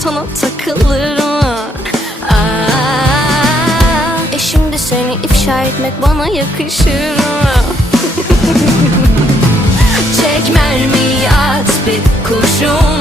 sana takılır mı? Aa, e şimdi seni ifşa etmek bana yakışır mı? Çek mermi at bir kurşun